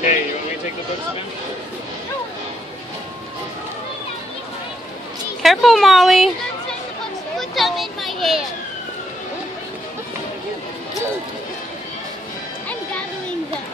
Hey, you want me to take the book spin? Careful, Molly. Put them in my hand. I'm gathering them.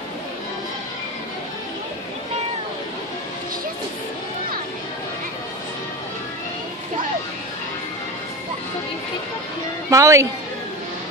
Molly.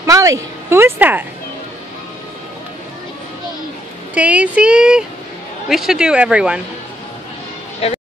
Molly, who is that? Daisy? We should do everyone.